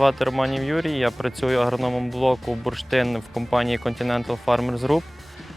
звати Романів Юрій. Я працюю агрономом блоку бурштин в компанії Continental Farmers Group.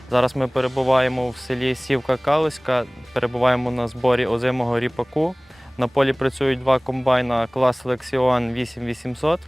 Зараз ми перебуваємо в селі Сівка Калуська, перебуваємо на зборі озимого ріпаку. На полі працюють два комбайна клас Lexion 8800.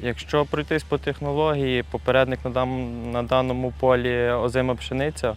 Якщо пройтись по технології, попередник на, даному полі озима пшениця.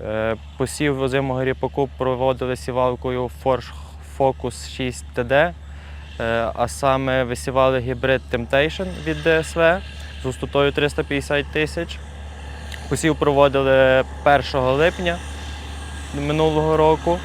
Е, Посів озимого ріпаку проводили сівалкою Forge Focus 6 TD, а саме висівали гібрид Temptation від DSV з густотою 350 тисяч. Посів проводили 1 липня минулого року.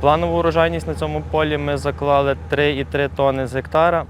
Планову урожайність на цьому полі ми заклали 3,3 тонни з гектара.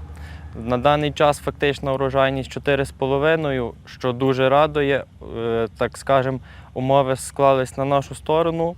На даний час фактична урожайність 4,5, що дуже радує. Е, Так скажемо, умови склались на нашу сторону.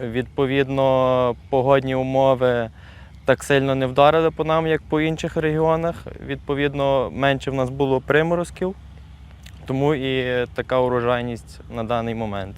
Відповідно, погодні умови так сильно не вдарили по нам, як по інших регіонах. Відповідно, менше в нас було приморозків, тому і така урожайність на даний момент.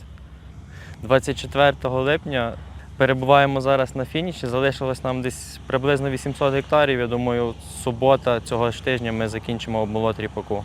24 липня перебуваємо зараз на фініші. Залишилось нам десь приблизно 800 гектарів. Я думаю, субота цього ж тижня ми закінчимо обмолот ріпаку.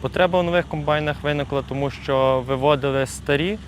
Потреба у нових комбайнах виникла, тому що виводили старі,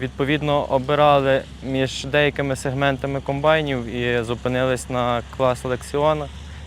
відповідно обирали між деякими сегментами комбайнів і зупинились на клас Lexion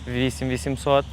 8800.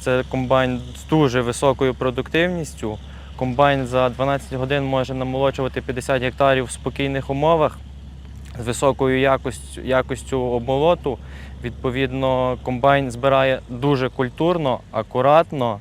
Це комбайн з дуже високою продуктивністю. Комбайн за 12 годин може намолочувати 50 гектарів в спокійних умовах з високою якостю, якостю обмолоту. Відповідно, комбайн збирає дуже культурно, акуратно,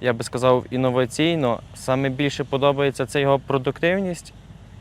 я би сказав, інноваційно. Саме більше подобається це його продуктивність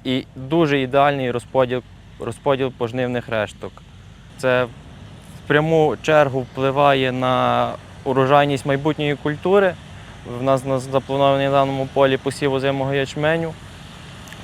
і дуже ідеальний розподіл, розподіл пожнивних решток. Це в пряму чергу впливає на урожайність майбутньої культури. В нас на запланований на даному полі посів озимого ячменю.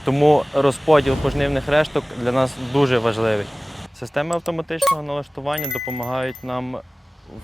Тому розподіл пожнивних решток для нас дуже важливий. Системи автоматичного налаштування допомагають нам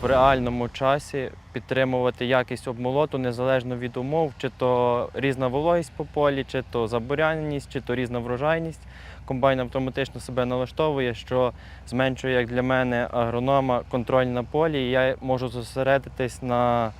в реальному часі підтримувати якість обмолоту незалежно від умов, чи то різна вологість по полі, чи то забуряність, чи то різна врожайність. Комбайн автоматично себе налаштовує, що зменшує як для мене агронома контроль на полі, і я можу зосередитись на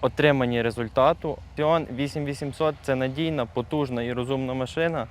отриманні результату. Піон 8800 це надійна, потужна і розумна машина.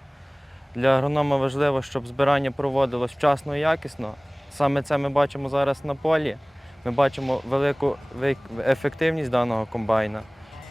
Для агронома важливо, щоб збирання проводилось вчасно і якісно. Саме це ми бачимо зараз на полі. Ми бачимо велику ефективність даного комбайна,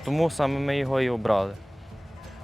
тому саме ми його і обрали.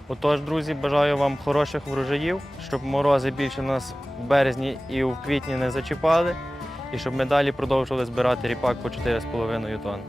Отож, друзі, бажаю вам хороших врожаїв, щоб морози більше нас в березні і в квітні не зачіпали, і щоб ми далі продовжували збирати ріпак по 4,5 тонн.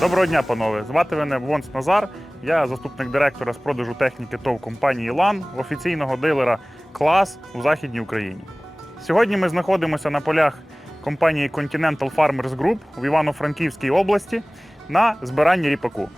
Доброго дня, панове. Звати мене Вонс Назар. Я заступник директора з продажу техніки ТОВ компанії ЛАН, офіційного дилера Клас у Західній Україні. Сьогодні ми знаходимося на полях компанії Continental Farmers Group в Івано-Франківській області на збиранні ріпаку.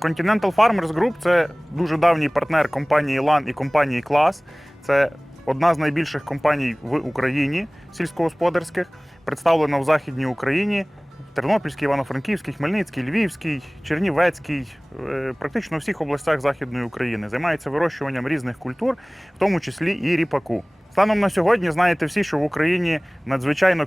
Continental Farmers Group це дуже давній партнер компанії LAN і компанії Клас. Це одна з найбільших компаній в Україні сільськогосподарських, представлена в Західній Україні Тернопільський, Івано-Франківський, Хмельницький, Львівський, Чернівецький, е, практично у всіх областях Західної України. Займається вирощуванням різних культур, в тому числі і ріпаку. Станом на сьогодні знаєте всі, що в Україні надзвичайно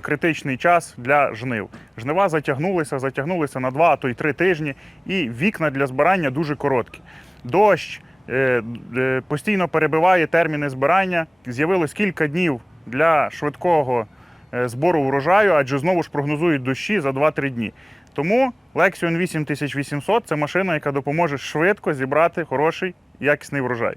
критичний час для жнив. Жнива затягнулися, затягнулися на два, а то й три тижні, і вікна для збирання дуже короткі. Дощ е, е, постійно перебиває терміни збирання. З'явилось кілька днів для швидкого збору урожаю, адже знову ж прогнозують дощі за 2-3 дні. Тому Lexion 8800 це машина, яка допоможе швидко зібрати хороший якісний врожай.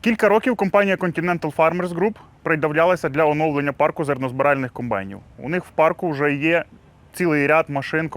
Кілька років компанія Continental Farmers Group придавлялася для оновлення парку зернозбиральних комбайнів. У них в парку вже є цілий ряд машин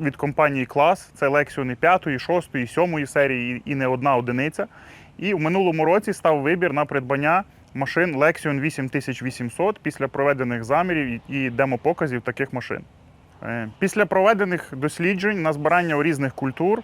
від компанії Клас. Це Lexion і 5, і 6, і 7 серії, і не одна одиниця. І в минулому році став вибір на придбання машин Lexion 8800 після проведених замірів і демопоказів таких машин. Е, Після проведених досліджень на збирання у різних культур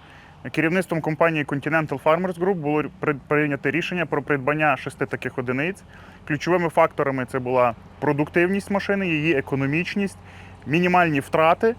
керівництвом компанії Continental Farmers Group було при- прийнято рішення про придбання шести таких одиниць. Ключовими факторами це була продуктивність машини, її економічність, мінімальні втрати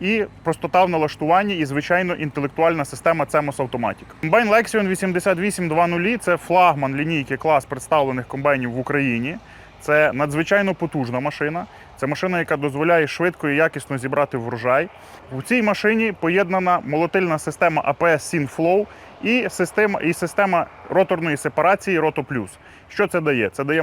і простота в налаштуванні, і, звичайно, інтелектуальна система CMOS Automatic. Комбайн Lexion 8820 – це флагман лінійки клас представлених комбайнів в Україні. Це надзвичайно потужна машина. Це машина, яка дозволяє швидко і якісно зібрати врожай. У цій машині поєднана молотильна система APS SynFlow і система, і система роторної сепарації RotoPlus. Що це дає? Це дає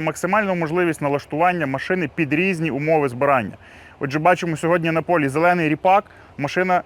максимальну можливість налаштування машини під різні умови збирання. Отже, бачимо сьогодні на полі зелений ріпак. Машина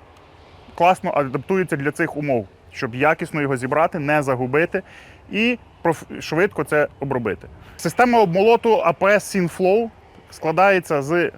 класно адаптується для цих умов, щоб якісно його зібрати, не загубити і швидко це обробити. Система обмолоту APS SynFlow складається з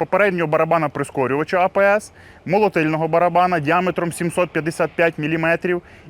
попереднього барабана прискорювача АПС, молотильного барабана діаметром 755 мм.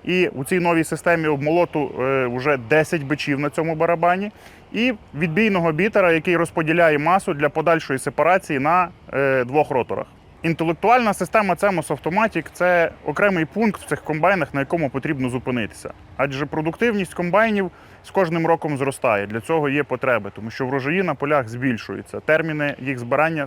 І у цій новій системі обмолоту е, вже 10 бичів на цьому барабані. І відбійного бітера, який розподіляє масу для подальшої сепарації на е, двох роторах. Інтелектуальна система CEMOS Automatic – це окремий пункт в цих комбайнах, на якому потрібно зупинитися. Адже продуктивність комбайнів з кожним роком зростає. Для цього є потреби, тому що врожаї на полях збільшуються, терміни їх збирання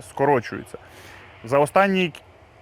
скорочуються. За останні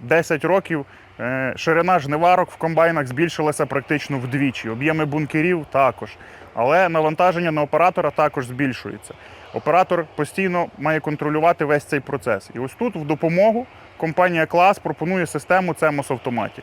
10 років е, ширина жниварок в комбайнах збільшилася практично вдвічі. Об'єми бункерів також. Але навантаження на оператора також збільшується. Оператор постійно має контролювати весь цей процес. І ось тут в допомогу компанія Клас пропонує систему CEMOS Automatic.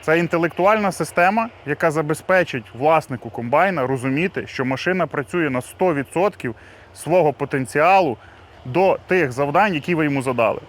Це інтелектуальна система, яка забезпечить власнику комбайна розуміти, що машина працює на 100% свого потенціалу до тих завдань, які ви йому задали.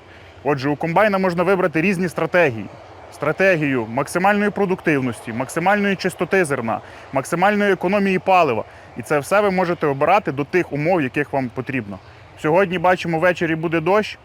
Отже, у комбайна можна вибрати різні стратегії. Стратегію максимальної продуктивності, максимальної чистоти зерна, максимальної економії палива. І це все ви можете обирати до тих умов, яких вам потрібно. Сьогодні бачимо, ввечері буде дощ.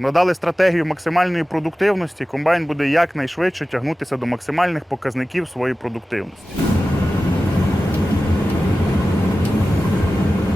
Надали стратегію максимальної продуктивності, комбайн буде якнайшвидше тягнутися до максимальних показників своєї продуктивності.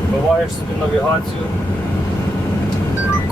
Вбиваєш собі навігацію,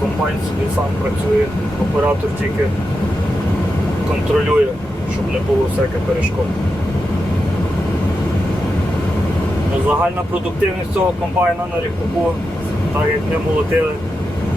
комбайн собі сам працює, оператор тільки контролює, щоб не було всяке перешкод. Ну, Загальна продуктивність цього комбайна на ріпаку, так як ми молотили,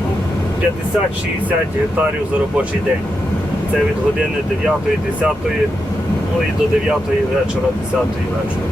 ну, 50-60 гектарів за робочий день. Це від години 9-10, ну і до 9 вечора, 10 вечора.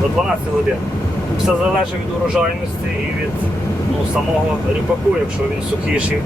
За 12 годин. Все залежить від урожайності і від ну, самого ріпаку. Якщо він сухіший,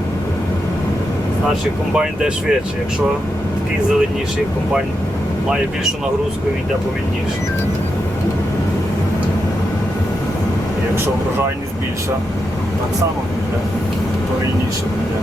значить комбайн йде швидше. Якщо такий зеленіший, комбайн має більшу нагрузку, він йде повільніше. Якщо врожайність більша, так само йде повільніше буде.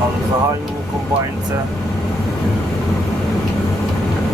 Але в загальному комбайн це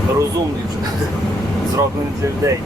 розумний вже, зроблений для людей.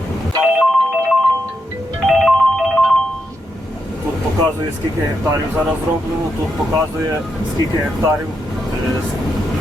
Тут показує, скільки гектарів зараз зроблено, тут показує, скільки гектарів,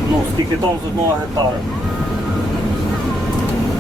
ну, скільки тонн з одного гектара.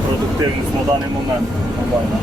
Продуктивність на даний момент комбайна.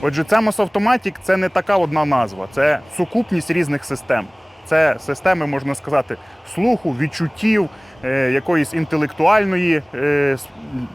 Отже, CEMOS Automatic – це не така одна назва, це сукупність різних систем. Це системи, можна сказати, слуху, відчуттів, е, якоїсь інтелектуальної, е,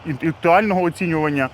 інтелектуального оцінювання.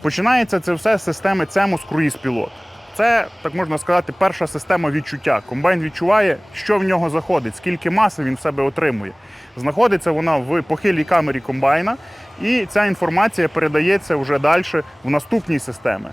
Починається це все з системи CEMOS Cruise Pilot. Це, так можна сказати, перша система відчуття. Комбайн відчуває, що в нього заходить, скільки маси він в себе отримує. Знаходиться вона в похилій камері комбайна, і ця інформація передається вже далі в наступні системи.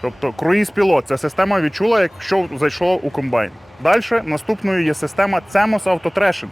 Тобто круїз пілот це система відчула, якщо зайшло у комбайн. Далі наступною є система CEMOS Autotrashing.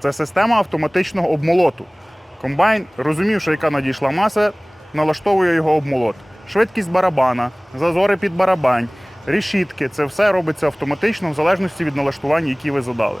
Це система автоматичного обмолоту. Комбайн, розумівши, яка надійшла маса, налаштовує його обмолот. Швидкість барабана, зазори під барабань, решітки це все робиться автоматично в залежності від налаштування, які ви задали.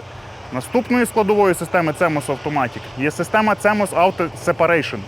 Наступною складовою системи CEMOS Automatic є система CEMOS Auto Separation.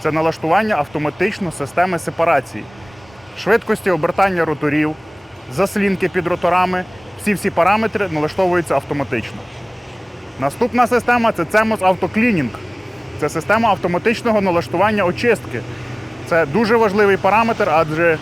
Це налаштування автоматично системи сепарації швидкості обертання роторів, заслінки під роторами. Всі всі параметри налаштовуються автоматично. Наступна система це CEMOS AutoCleaning. Це система автоматичного налаштування очистки. Це дуже важливий параметр, адже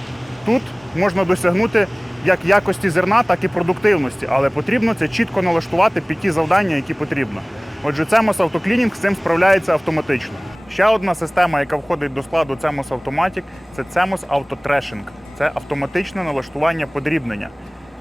тут можна досягнути як якості зерна, так і продуктивності, але потрібно це чітко налаштувати під ті завдання, які потрібно. Отже, CEMOS AutoCleaning з цим справляється автоматично. Ще одна система, яка входить до складу CEMOS Automatic, це CEMOS AutoThrashing. Це автоматичне налаштування подрібнення.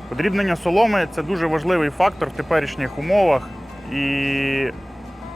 Подрібнення соломи це дуже важливий фактор в теперішніх умовах. І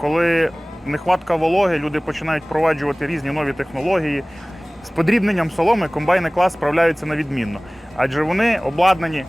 коли нехватка вологи, люди починають впроваджувати різні нові технології. З подрібненням соломи комбайни клас справляються на відмінно, адже вони обладнані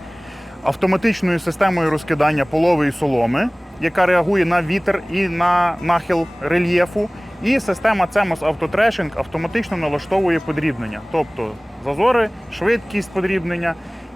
автоматичною системою розкидання полової соломи, яка реагує на вітер і на нахил рельєфу. І система CEMOS Autotrashing автоматично налаштовує подрібнення, тобто зазори, швидкість подрібнення,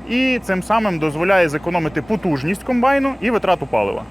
і цим самим дозволяє зекономити потужність комбайну і витрату палива.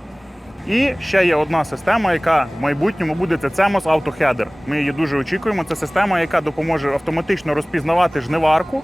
І ще є одна система, яка в майбутньому буде це CEMOS Auto Header. Ми її дуже очікуємо. Це система, яка допоможе автоматично розпізнавати жниварку.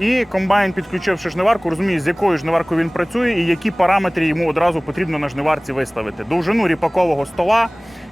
І комбайн, підключивши жниварку, розуміє, з якою жниваркою він працює і які параметри йому одразу потрібно на жниварці виставити. Довжину ріпакового стола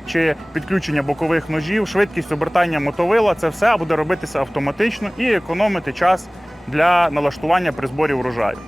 чи підключення бокових ножів, швидкість обертання мотовила це все буде робитися автоматично і економити час для налаштування при зборі врожаю.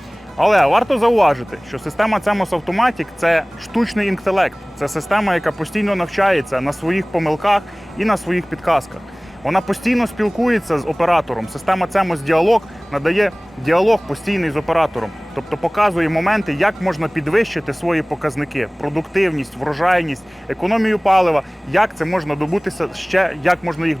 Але варто зауважити, що система CEMOS Automatic – це штучний інтелект, це система, яка постійно навчається на своїх помилках і на своїх підказках. Вона постійно спілкується з оператором. Система CEMOS Діалог надає діалог постійний з оператором, тобто показує моменти, як можна підвищити свої показники, продуктивність, врожайність, економію палива, як це можна добутися ще, як можна їх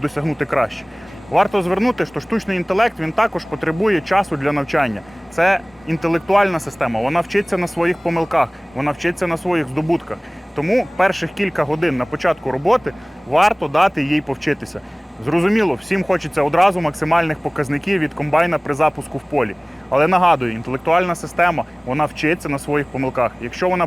досягнути краще. Варто звернути, що штучний інтелект він також потребує часу для навчання. Це інтелектуальна система. Вона вчиться на своїх помилках, вона вчиться на своїх здобутках. Тому перших кілька годин на початку роботи варто дати їй повчитися. Зрозуміло, всім хочеться одразу максимальних показників від комбайна при запуску в полі. Але нагадую, інтелектуальна система вона вчиться на своїх помилках. Якщо вона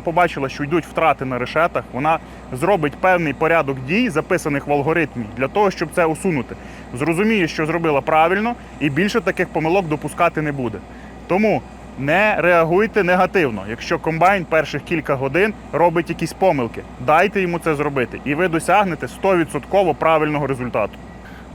побачила, що йдуть втрати на решетах, вона зробить певний порядок дій, записаних в алгоритмі, для того, щоб це усунути. Зрозуміє, що зробила правильно, і більше таких помилок допускати не буде. Тому не реагуйте негативно. Якщо комбайн перших кілька годин робить якісь помилки, дайте йому це зробити, і ви досягнете 100% правильного результату.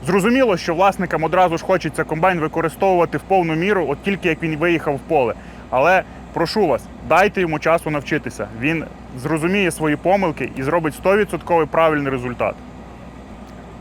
Зрозуміло, що власникам одразу ж хочеться комбайн використовувати в повну міру, от тільки як він виїхав в поле. Але прошу вас, дайте йому часу навчитися. Він зрозуміє свої помилки і зробить 100% правильний результат.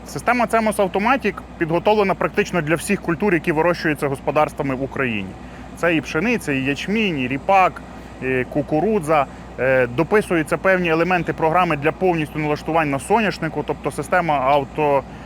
Система CEMOS Automatic підготовлена практично для всіх культур, які вирощуються господарствами в Україні. Це і пшениця, і ячмінь, і ріпак, і кукурудза. Е, Дописуються певні елементи програми для повністю налаштувань на соняшнику, тобто система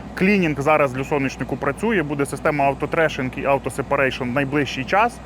автоклінінг зараз для соняшнику працює, буде система автотрешинг і автосепарейшн в найближчий час.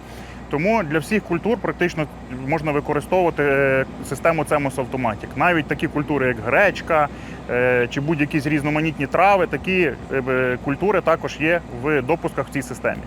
Тому для всіх культур практично можна використовувати е, систему CEMOS Automatic. Навіть такі культури, як гречка е, чи будь-які різноманітні трави, такі е, культури також є в допусках в цій системі.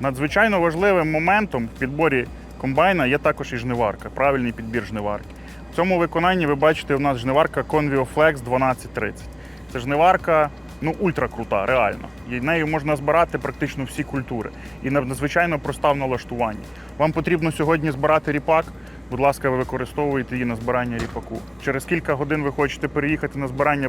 Надзвичайно важливим моментом в підборі комбайна є також і жниварка, правильний підбір жниварки. В цьому виконанні ви бачите, у нас жниварка Convio Flex 1230. Це жниварка ну, ультра крута, реально. І нею можна збирати практично всі культури. І надзвичайно проста в налаштуванні. Вам потрібно сьогодні збирати ріпак. Будь ласка, ви використовуєте її на збирання ріпаку. Через кілька годин ви хочете переїхати на збирання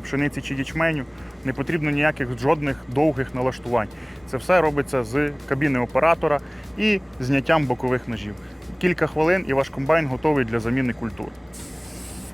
пшениці чи ячменю. Не потрібно ніяких жодних довгих налаштувань. Це все робиться з кабіни оператора і зняттям бокових ножів. Кілька хвилин і ваш комбайн готовий для заміни культур.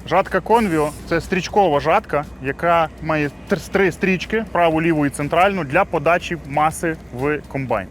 Жатка Convio – це стрічкова жатка, яка має три стрічки праву, ліву і центральну для подачі маси в комбайн.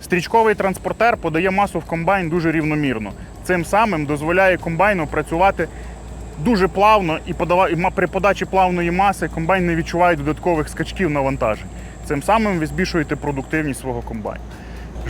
Стрічковий транспортер подає масу в комбайн дуже рівномірно. Цим самим дозволяє комбайну працювати дуже плавно і, при подачі плавної маси комбайн не відчуває додаткових скачків навантажень. Цим самим ви збільшуєте продуктивність свого комбайну.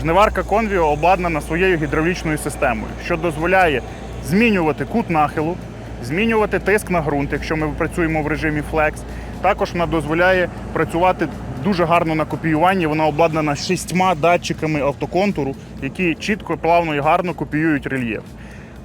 Жниварка Convio обладнана своєю гідравлічною системою, що дозволяє змінювати кут нахилу, змінювати тиск на ґрунт, якщо ми працюємо в режимі Flex. Також вона дозволяє працювати дуже гарно на копіюванні. Вона обладнана шістьма датчиками автоконтуру, які чітко, плавно і гарно копіюють рельєф.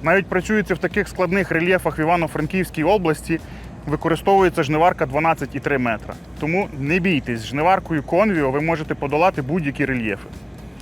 Навіть працюється в таких складних рельєфах в Івано-Франківській області. Використовується жниварка 12,3 метра. Тому не бійтесь, жниваркою Convio ви можете подолати будь-які рельєфи.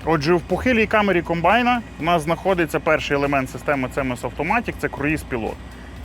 Отже, в похилій камері комбайна у нас знаходиться перший елемент системи CMS Automatic – це круїз пілот.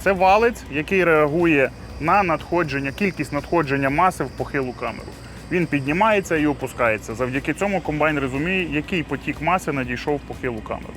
Це валець, який реагує на надходження, кількість надходження маси в похилу камеру. Він піднімається і опускається. Завдяки цьому комбайн розуміє, який потік маси надійшов в похилу камеру.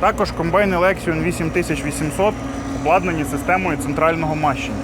Також комбайни Lexion 8800 обладнані системою центрального мащення.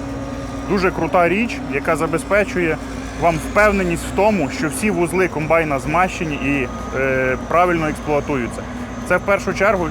Дуже крута річ, яка забезпечує вам впевненість в тому, що всі вузли комбайна змащені і е, правильно експлуатуються. Це в першу чергу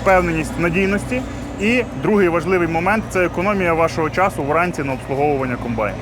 впевненість в надійності І другий важливий момент це економія вашого часу вранці на обслуговування комбайну.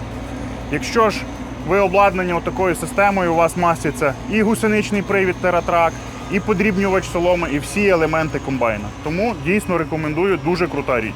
Якщо ж ви обладнані такою системою, у вас маститься і гусеничний привід Тератрак, і подрібнювач соломи, і всі елементи комбайна. Тому дійсно рекомендую дуже крута річ.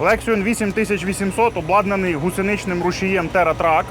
Lexion 8800 обладнаний гусеничним рушієм TerraTrack.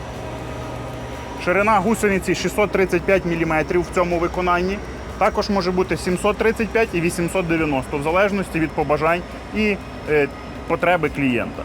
Ширина гусениці 635 мм в цьому виконанні. Також може бути 735 і 890, в залежності від побажань і е, потреби клієнта.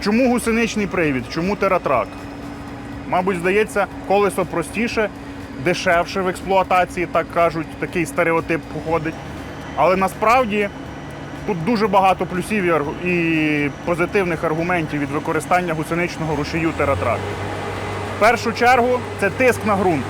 Чому гусеничний привід? Чому TerraTrack? Мабуть, здається, колесо простіше, дешевше в експлуатації, так кажуть, такий стереотип походить. Але насправді тут дуже багато плюсів і позитивних аргументів від використання гусеничного рушію TerraTrack. В першу чергу це тиск на ґрунт.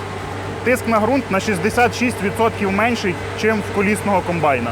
Тиск на ґрунт на 66% менший, ніж в колісного комбайна.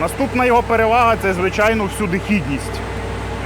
Наступна його перевага це, звичайно, всюдихідність.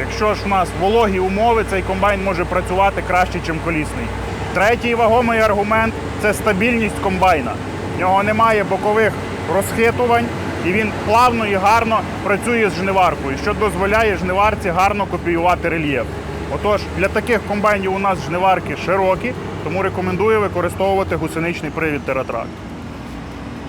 Якщо ж у нас вологі умови, цей комбайн може працювати краще, ніж колісний. Третій вагомий аргумент це стабільність комбайна. В нього немає бокових розхитувань, і він плавно і гарно працює з жниваркою, що дозволяє жниварці гарно копіювати рельєф. Отож, для таких комбайнів у нас жниварки широкі, тому рекомендую використовувати гусеничний привід TerraTrack.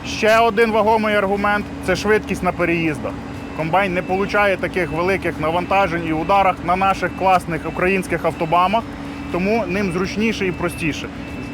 Ще один вагомий аргумент це швидкість на переїздах. Комбайн не получає таких великих навантажень і ударах на наших класних українських автобамах, тому ним зручніше і простіше.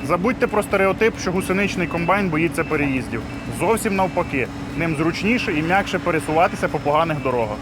Забудьте про стереотип, що гусеничний комбайн боїться переїздів. Зовсім навпаки, ним зручніше і м'якше пересуватися по поганих дорогах.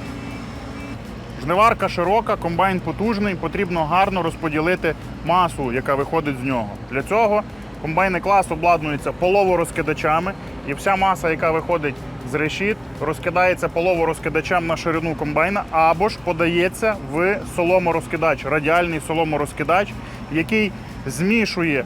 Жниварка широка, комбайн потужний, потрібно гарно розподілити масу, яка виходить з нього. Для цього комбайний клас обладнується половорозкидачами, і вся маса, яка виходить з решіт, розкидається половорозкидачем на ширину комбайна або ж подається в соломорозкидач, радіальний соломорозкидач, який змішує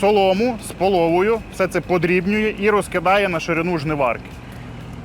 солому з половою, все це подрібнює і розкидає на ширину жниварки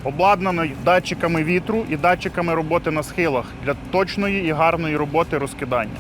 обладнаний датчиками вітру і датчиками роботи на схилах для точної і гарної роботи розкидання.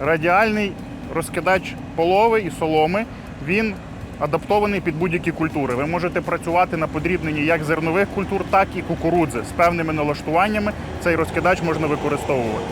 Радіальний розкидач полови і соломи він адаптований під будь-які культури. Ви можете працювати на подрібненні як зернових культур, так і кукурудзи. З певними налаштуваннями цей розкидач можна використовувати.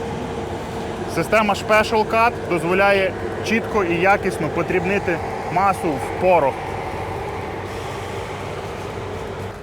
Система Special Cut дозволяє чітко і якісно подрібнити масу в порох.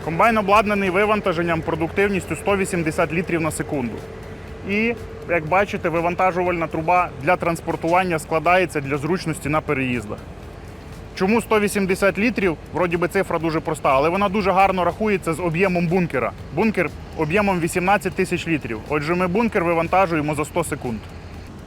Комбайн обладнаний вивантаженням продуктивністю 180 літрів на секунду. І, як бачите, вивантажувальна труба для транспортування складається для зручності на переїздах. Чому 180 літрів? Вроді би цифра дуже проста, але вона дуже гарно рахується з об'ємом бункера. Бункер об'ємом 18 тисяч літрів. Отже, ми бункер вивантажуємо за 100 секунд.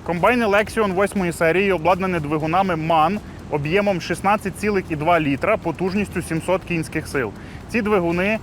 Комбайни Lexion 8 серії обладнані двигунами MAN об'ємом 16,2 літра, потужністю 700 кінських сил. Ці двигуни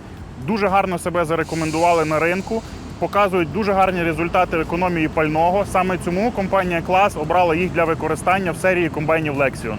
дуже гарно себе зарекомендували на ринку, показують дуже гарні результати в економії пального. Саме цьому компанія Class обрала їх для використання в серії комбайнів Lexion.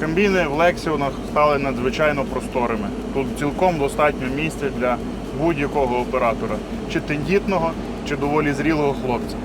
Комбіни в Лексіонах стали надзвичайно просторими. Тут цілком достатньо місця для будь-якого оператора, чи тендітного, чи доволі зрілого хлопця.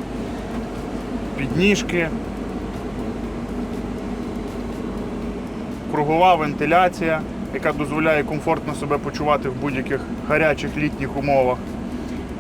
Підніжки, кругова вентиляція, яка дозволяє комфортно себе почувати в будь-яких гарячих літніх умовах.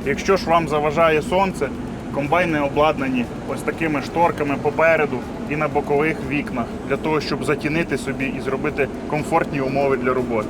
Якщо ж вам заважає сонце, комбайни обладнані ось такими шторками попереду і на бокових вікнах для того, щоб затінити собі і зробити комфортні умови для роботи.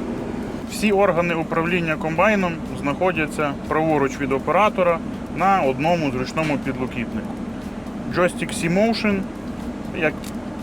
Всі органи управління комбайном знаходяться праворуч від оператора на одному зручному підлокітнику. Джойстик C-Motion, як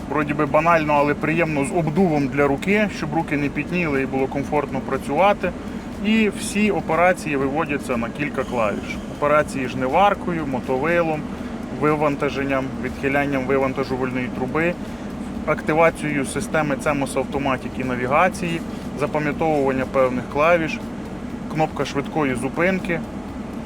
вроді би банально, але приємно з обдувом для руки, щоб руки не пітніли і було комфортно працювати. І всі операції виводяться на кілька клавіш. Операції жниваркою, мотовилом, вивантаженням, відхилянням вивантажувальної труби, активацією системи CMOS і навігації, запам'ятовування певних клавіш, кнопка швидкої зупинки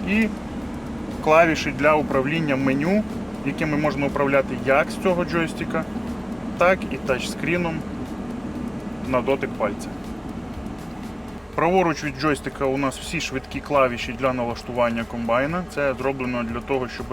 і клавіші для управління меню, якими можна управляти як з цього джойстика, так і тачскріном на дотик пальця. Праворуч від джойстика у нас всі швидкі клавіші для налаштування комбайна. Це зроблено для того, щоб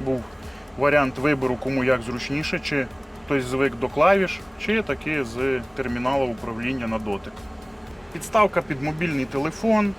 був варіант вибору, кому як зручніше, чи хтось звик до клавіш, чи таки з термінала управління на дотик. Підставка під мобільний телефон,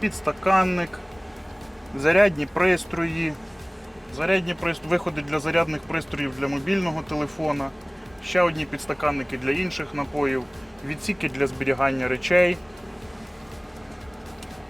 підстаканник, зарядні пристрої, зарядні пристрої, виходи для зарядних пристроїв для мобільного телефона, ще одні підстаканники для інших напоїв, відсіки для зберігання речей,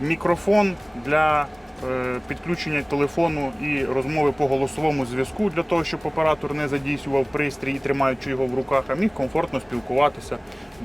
мікрофон для е, підключення телефону і розмови по голосовому зв'язку для того, щоб оператор не задійснював пристрій і тримаючи його в руках, а міг комфортно спілкуватися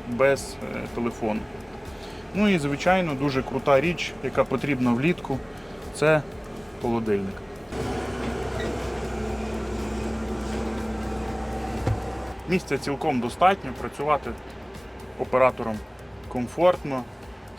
без е, телефону. Ну і звичайно дуже крута річ, яка потрібна влітку, це холодильник. Місця цілком достатньо, працювати оператором комфортно,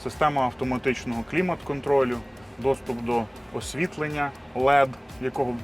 система автоматичного клімат-контролю, доступ до освітлення LED, якого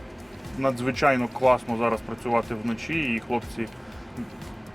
надзвичайно класно зараз працювати вночі, і хлопці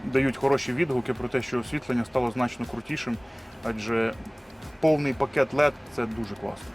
дають хороші відгуки про те, що освітлення стало значно крутішим, адже повний пакет LED це дуже класно.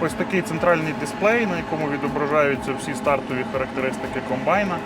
Ось такий центральний дисплей, на якому відображаються всі стартові характеристики комбайна.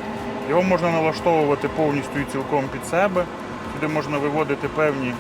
Його можна налаштовувати повністю і цілком під себе. Сюди можна виводити певні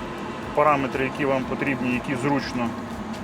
параметри, які вам потрібні, які зручно,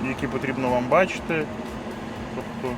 які потрібно вам бачити. Тобто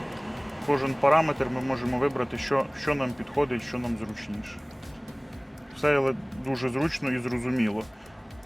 кожен параметр ми можемо вибрати, що, що нам підходить, що нам зручніше. Все дуже зручно і зрозуміло.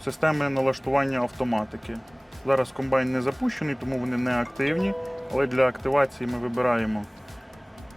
Системи налаштування автоматики. Зараз комбайн не запущений, тому вони не активні, але для активації ми вибираємо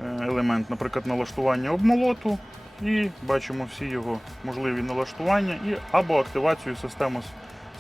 е, елемент, наприклад, налаштування обмолоту і бачимо всі його можливі налаштування і або активацію системи,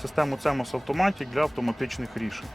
систему CMOS Automatic для автоматичних рішень.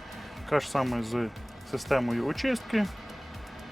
Така ж саме з системою очистки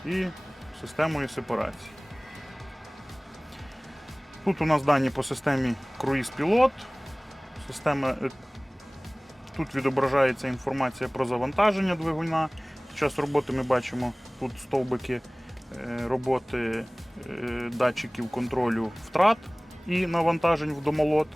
і системою сепарації. Тут у нас дані по системі Cruise Pilot. Система, е, тут відображається інформація про завантаження двигуна. Під час роботи ми бачимо тут стовбики роботи е, датчиків контролю втрат і навантажень в домолот.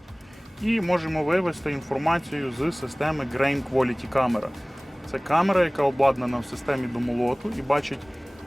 І можемо вивести інформацію з системи Grain Quality Camera. Це камера, яка обладнана в системі домолоту і бачить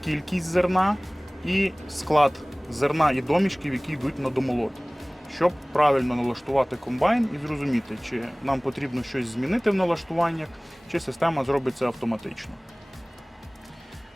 кількість зерна і склад зерна і домішків, які йдуть на домолот. Щоб правильно налаштувати комбайн і зрозуміти, чи нам потрібно щось змінити в налаштуваннях, чи система зробить це автоматично.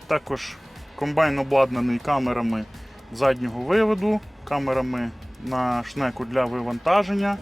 Також комбайн обладнаний камерами заднього виводу, камерами на шнеку для вивантаження.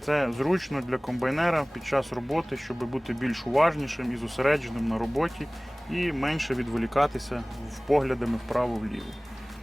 Це зручно для комбайнера під час роботи, щоб бути більш уважнішим і зосередженим на роботі і менше відволікатися в поглядами вправо-вліво.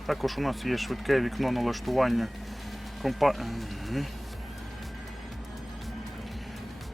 Також у нас є швидке вікно налаштування компа...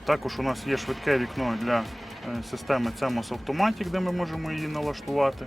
Також у нас є швидке вікно для е, системи CMOS Automatic, де ми можемо її налаштувати.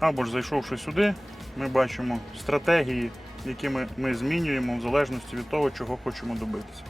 Або ж зайшовши сюди, ми бачимо стратегії, які ми, ми змінюємо в залежності від того, чого хочемо добитися.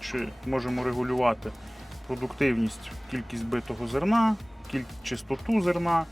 Чи можемо регулювати продуктивність, кількість битого зерна, кіль... чистоту зерна,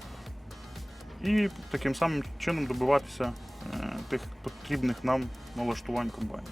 і таким самим чином добиватися е, тих потрібних нам налаштувань комбайну.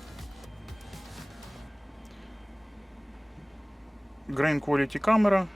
Grain Quality камера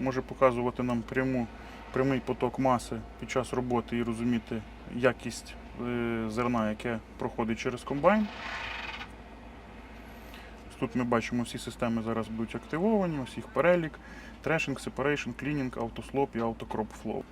може показувати нам пряму, прямий поток маси під час роботи і розуміти якість е, зерна, яке проходить через комбайн. Тут ми бачимо, всі системи зараз будуть активовані, ось їх перелік, трешинг, separation, cleaning, автослоп і автокроп flow.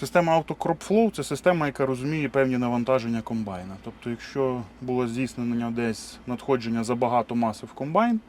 Система Flow це система, яка розуміє певні навантаження комбайна. Тобто, якщо було здійснення десь надходження забагато маси в комбайн,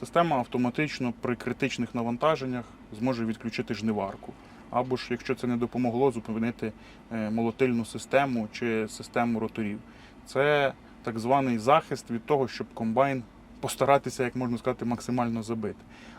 система автоматично при критичних навантаженнях зможе відключити жниварку. Або ж, якщо це не допомогло, зупинити е, молотильну систему чи систему роторів. Це так званий захист від того, щоб комбайн постаратися, як можна сказати, максимально забити.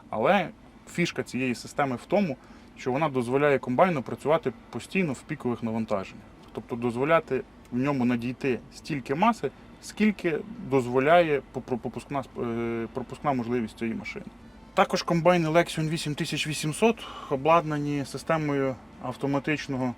Але фішка цієї системи в тому, що вона дозволяє комбайну працювати постійно в пікових навантаженнях. Тобто дозволяти в ньому надійти стільки маси, скільки дозволяє пропускна, е, пропускна можливість цієї машини. Також комбайни Lexion 8800 обладнані системою автоматичного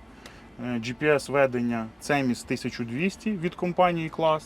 GPS-ведення CEMIS 1200 від компанії Class.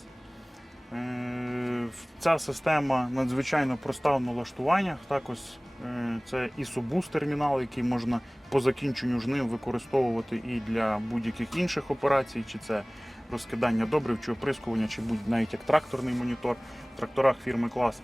Е, Ця система надзвичайно проста в налаштуваннях. Також е, це ISO-буст термінал, який можна по закінченню жнив використовувати і для будь-яких інших операцій, чи це розкидання добрив, чи оприскування, чи будь навіть як тракторний монітор в тракторах фірми клас.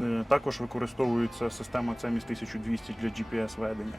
Е, Також використовується система CEMIS 1200 для GPS-ведення.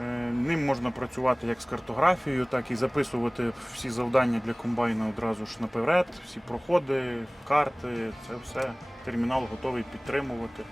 Е, Ним можна працювати як з картографією, так і записувати всі завдання для комбайна одразу ж наперед, всі проходи, карти, це все. Термінал готовий підтримувати.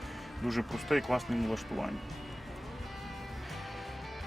Дуже простий, класний налаштування.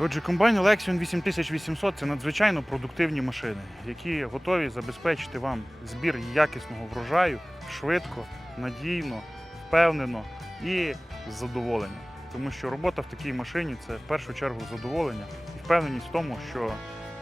Отже, комбайн Lexion 8800 це надзвичайно продуктивні машини, які готові забезпечити вам збір якісного врожаю швидко, надійно, впевнено і з задоволенням. Тому що робота в такій машині це в першу чергу задоволення і впевненість в тому, що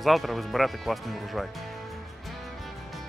завтра ви зберете класний врожай.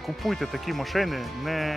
Купуйте такі машини, не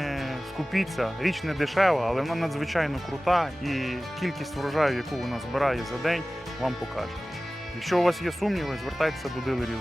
скупіться. Річ не дешева, але вона надзвичайно крута і кількість врожаю, яку вона збирає за день, вам покаже. Якщо у вас є сумніви, звертайтеся до дилерів.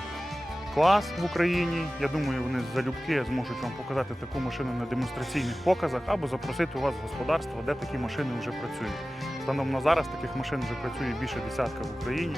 Клас в Україні. Я думаю, вони залюбки зможуть вам показати таку машину на демонстраційних показах або запросити у вас в господарство, де такі машини вже працюють. Станом на зараз таких машин вже працює більше десятка в Україні.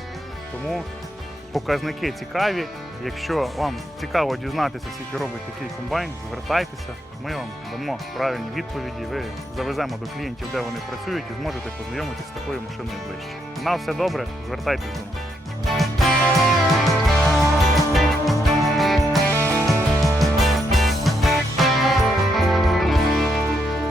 Тому показники цікаві. Якщо вам цікаво дізнатися, скільки робить такий комбайн, звертайтеся, ми вам дамо правильні відповіді. Ви завеземо до клієнтів, де вони працюють, і зможете познайомитися з такою машиною ближче. На все добре, звертайтеся до нас.